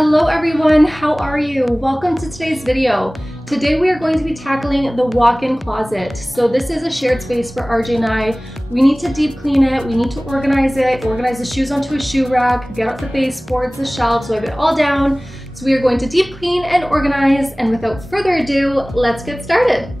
Hello everyone, how are you? Welcome to today's video. Today we are going to be tackling the walk-in closet. So this is a shared space for RJ and I. We need to deep clean it, we need to organize it, organize the shoes onto a shoe rack, get out the baseboards, the shelves, wipe it all down. So we are going to deep clean and organize and without further ado, let's get started.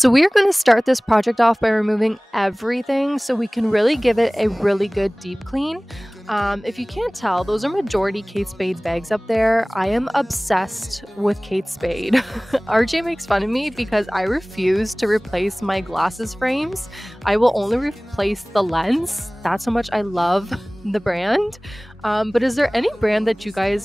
So we are going to start this project off by removing everything so we can really give it a really good deep clean. Um, if you can't tell, those are majority Kate Spade bags up there. I am obsessed with Kate Spade. RJ makes fun of me because I refuse to replace my glasses frames. I will only replace the lens. That's how much I love the brand. Um, but is there any brand that you guys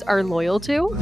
are loyal to?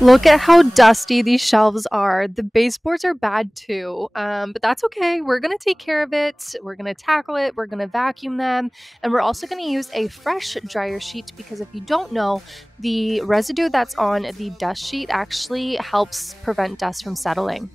Look at how dusty these shelves are. The baseboards are bad too, um, but that's okay. We're going to take care of it. We're going to tackle it. We're going to vacuum them. And we're also going to use a fresh dryer sheet because if you don't know, the residue that's on the dust sheet actually helps prevent dust from settling.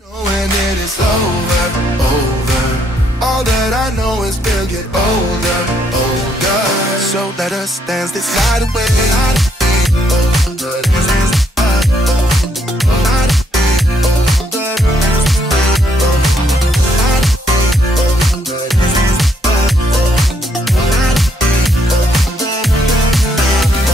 All that I know is we'll get older, older. So let us dance this night away.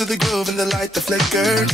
To the groove and the light that flickers.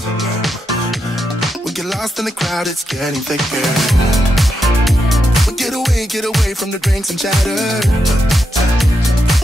We get lost in the crowd, it's getting thicker. We get away, get away from the drinks and chatter.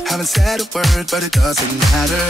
Haven't said a word, but it doesn't matter.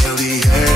Feel the air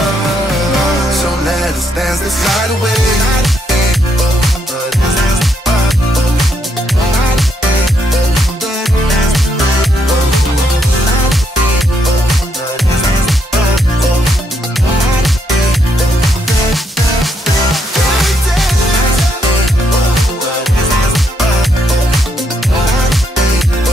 Let us dance this night away.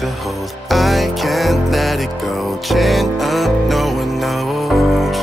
A hold. I can't let it go. Chain up, no one knows.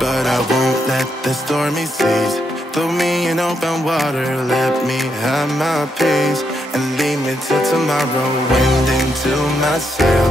But I won't let the stormy seas Throw me in open water. Let me have my peace And leave me till tomorrow. Wind into my sail.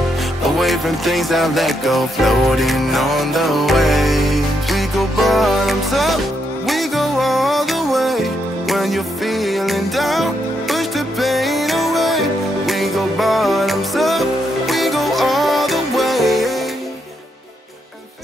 Away from things I let go. Floating on the waves. We go bottoms up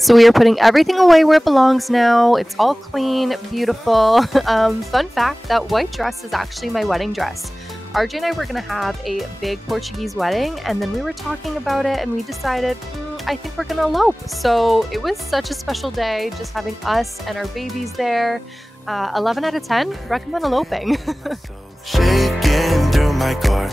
So we are putting everything away where it belongs now. It's all clean, beautiful. Um, fun fact, that white dress is actually my wedding dress. RJ and I were going to have a big Portuguese wedding, and then we were talking about it, and we decided, mm, I think we're going to elope. So it was such a special day, just having us and our babies there. Uh, 11 out of 10, recommend eloping. Shaking through my car,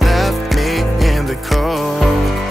left me in the cold.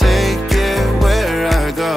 Take it where I go.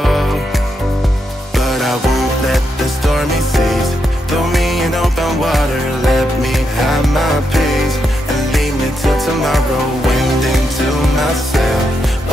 But I won't let the stormy seas Throw me in open water, let me have my peace. And leave me till tomorrow, wind into myself,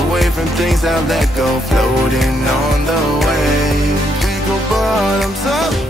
Away from things I let go, floating on the waves We go bottoms up,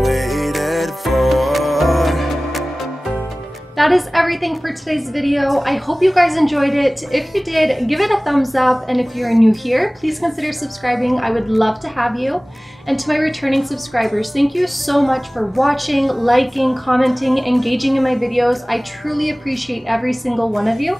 That is everything for today's video. I hope you guys enjoyed it. If you did, give it a thumbs up. And if you're new here, please consider subscribing. I would love to have you. And to my returning subscribers, thank you so much for watching, liking, commenting, engaging in my videos. I truly appreciate every single one of you.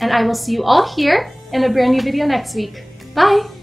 And I will see you all here in a brand new video next week. Bye!